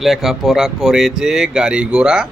লেখাপড়া করে যে গাড়ি ঘোড়া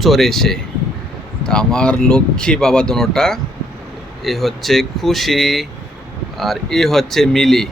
চড়ে সে। তা আমার লক্ষ্মী বাবা দোনোটা এ হচ্ছে খুশি আর এ হচ্ছে মিলি।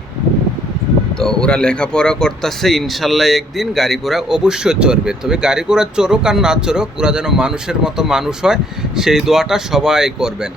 তো ওরা লেখাপড়া করতেছে, ইনশাল্লাহ একদিন গাড়ি ঘোড়া অবশ্যই চড়বে। তবে গাড়ি ঘোড়া চড়ুক আর না চড়ুক, ওরা যেন মানুষের মতো মানুষ হয়, সেই দোয়াটা সবাই করবেন।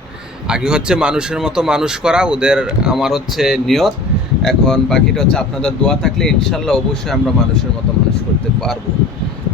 আগে হচ্ছে মানুষের মতো মানুষ করা, ওদের আমার হচ্ছে নিয়ত। এখন বাকিটা হচ্ছে আপনাদের দোয়া থাকলে ইনশাল্লাহ অবশ্যই আমরা মানুষের মতো মানুষ করতে পারব।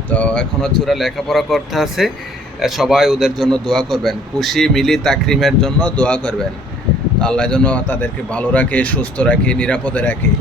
তো এখন হচ্ছে ওরা লেখাপড়া করতে আছে সবাই ওদের জন্য দোয়া করবেন। খুশি মিলি তাকরিমের জন্য দোয়া করবেন। আল্লাহ যেন তাদেরকে ভালো রাখে, সুস্থ রাখে, নিরাপদে রাখে।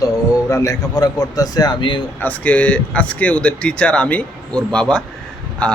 তো ওরা লেখাপড়া করতেছে, আমি আজকে আজকে ওদের টিচার আমি, ওর বাবা।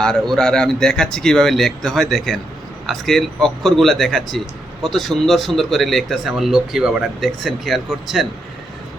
আর ওরা আমি দেখাচ্ছি কীভাবে লিখতে হয়, দেখেন। আজকে অক্ষরগুলা দেখাচ্ছি। কত সুন্দর সুন্দর করে লিখতেছে আমার লক্ষ্মী বাবাটা দেখছেন, খেয়াল করছেন?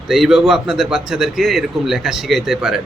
তো এইভাবেও আপনাদের বাচ্চাদেরকে এরকম লেখা শিখাইতে পারেন।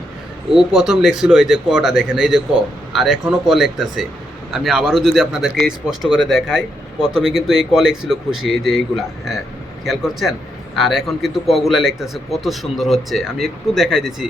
ও প্রথম লিখছিল এই যে কটা, দেখেন, এই যে ক, আর এখনও ক লিখতেছে। আমি আবারও যদি আপনাদেরকে স্পষ্ট করে দেখাই, প্রথমে কিন্তু এই ক লিখছিল খুশি, এই যে এইগুলা হ্যাঁ খেয়াল করছেন? আর এখন কিন্তু কগুলা লিখতেছে, কত সুন্দর হচ্ছে। আমি একটু দেখাই দিছি।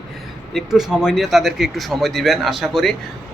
একটু সময় নিয়ে তাদেরকে একটু সময় দিবেন। আশা করি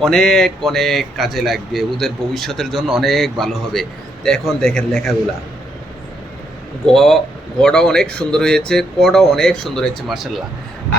অনেক অনেক কাজে লাগবে। ওদের ভবিষ্যতের জন্য অনেক ভালো হবে। এখন দেখেন লেখাগুলা। গ গটাও অনেক সুন্দর হয়েছে কটাও অনেক সুন্দর হয়েছে মার্শাল্লাহ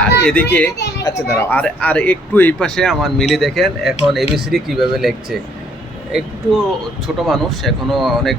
আর এদিকে আচ্ছা দাঁড়াও। আর আর একটু এই পাশে আমার মিলি দেখেন, এখন এবিসিডি কীভাবে লিখছে। একটু ছোট মানুষ এখনও অনেক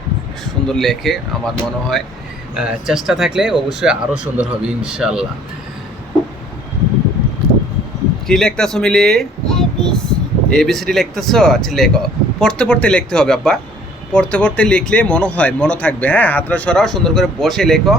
সুন্দর লেখে, আমার মনে হয়। চেষ্টা থাকলে অবশ্যই আরও সুন্দর হবে ইনশাল্লাহ কি লিখতেছো মিলি? এবিসিডি লিখতেছো? আচ্ছা লেখো। পড়তে পড়তে লিখতে হবে আব্বা। পড়তে পড়তে লিখলে মনে হয় মনে থাকবে হ্যাঁ? হাতটা সরাও সুন্দর করে বসে লেখো।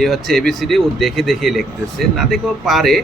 এই হচ্ছে এবিসিডি ও দেখে দেখে লিখতেছে। না দেখো পারে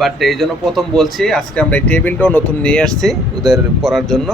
বাট এই জন্য প্রথম বলছি আজকে আমরা এই টেবিলটাও নতুন নিয়ে আসছি ওদের পড়ার জন্য।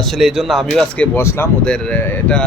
আসলে এই জন্য আমিও আজকে বসলাম ওদের এটা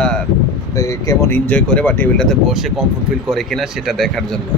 কেমন এনজয় করে বা টেবিলটাতে বসে কমফোর্ট ফিল করে কিনা সেটা দেখার জন্য।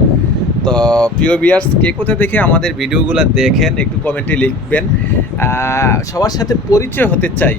তো প্রিয় বিয়ার্স কে কোথা থেকে আমাদের ভিডিওগুলো দেখেন একটু কমেন্টে লিখবেন। সবার সাথে পরিচয় হতে চাই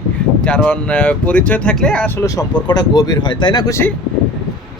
কারণ পরিচয় থাকলে আসলে সম্পর্কটা গভীর হয় তাই না খুশি?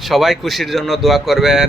সবাই খুশির জন্য দোয়া করবেন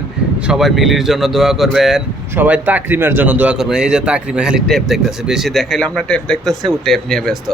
সবাই মিলির জন্য দোয়া করবেন সবাই তাকরিমের জন্য দোয়া করবেন। এই যে তাকরিমে খালি টেপ দেখতেছে বেশি দেখাইলাম না টেপ দেখতেছে ও টেপ নিয়ে ব্যস্ত।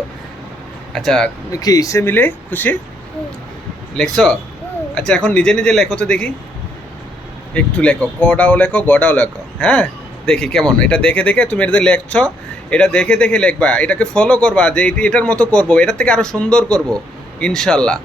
আচ্ছা কি সে মিলে খুশি? লেখছো? আচ্ছা এখন নিজে নিজে লেখো তো দেখি। একটু লেখো কটাও লেখো গডাও লেখো হ্যাঁ? দেখি কেমন, এটা দেখে দেখে তুমি এটা লেখছ, এটা দেখে দেখে লেখবা, এটাকে ফলো করবা, যে এটি- এটার মতো করব, এটার থেকে আরও সুন্দর করব ইনশাল্লাহ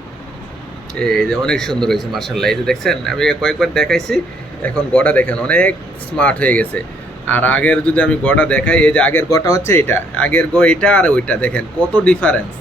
এই যে অনেক সুন্দর হয়েছে মার্শাল্লাহ এই যে দেখছেন, আমি কয়েকবার দেখাইছি, এখন গড়া দেখেন, অনেক স্মার্ট হয়ে গেছে। আর আগের যদি আমি গড়া দেখাই, এই যে আগের গটা হচ্ছে এটা, আগের গো এটা আর ওইটা, দেখেন, কত ডিফারেন্স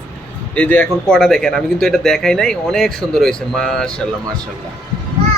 এই যে এখন কটা দেখেন, আমি কিন্তু এটা দেখাই নাই, অনেক সুন্দর হয়েছে মার্শাল্লাহ মার্শাল্লাহ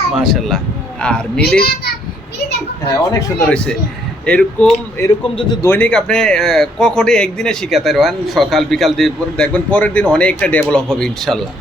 মার্শাল্লাহ আর মিলি হ্যাঁ অনেক সুন্দর হয়েছে। এরকম এরকম যদি দৈনিক আপনি কখনই একদিনে শিখাতে পারেন সকাল বিকাল দিয়ে পরে দেখবেন পরের দিন অনেকটা ডেভেলপ হবে ইনশাল্লাহ।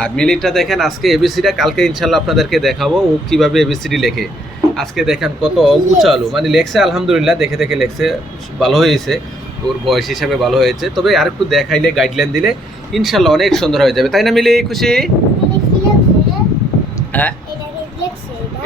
আর মিলিটা দেখেন আজকে এবিসিটা কালকে ইনশাল্লাহ আপনাদেরকে দেখাবো ও কীভাবে এবিসিডি লেখে। আজকে দেখেন কত অগুচালু মানে লেখছে আলহামদুলিল্লাহ দেখে দেখে লেখছে ভালো হয়েছে। ওর বয়স হিসাবে ভালো হয়েছে। তবে আর একটু দেখাইলে গাইডলাইন দিলে ইনশাল্লাহ অনেক সুন্দর হয়ে যাবে। তাই না মিলি খুশি? হ্যাঁ?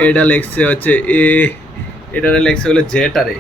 এটা লেখছে হচ্ছে এ এটা লেখছে হলো জেটারে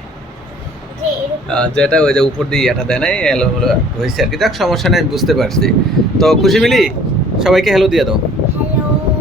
যেটা ওই যে উপর দিয়ে এটা দেয় নাই এলো হলো হয়েছে আর কি। যাক সমস্যা নেই বুঝতে পারছি। তো খুশি মিলি? সবাইকে হ্যালো দিয়ে দাও।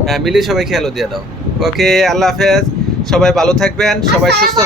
হ্যাঁ মিলি সবাইকে হ্যালো দিয়ে দাও। ওকে আল্লাহ হাফেজ। সবাই ভালো থাকবেন সবাই সুস্থ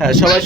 হ্যাঁ সবাই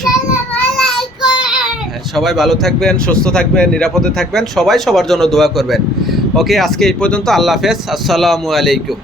হ্যাঁ, সবাই ভালো থাকবেন সুস্থ থাকবেন নিরাপদে থাকবেন সবাই সবার জন্য দোয়া করবেন। ওকে আজকে এই পর্যন্ত আল্লাহ হাফেজ। আসসালামু আলাইকুম।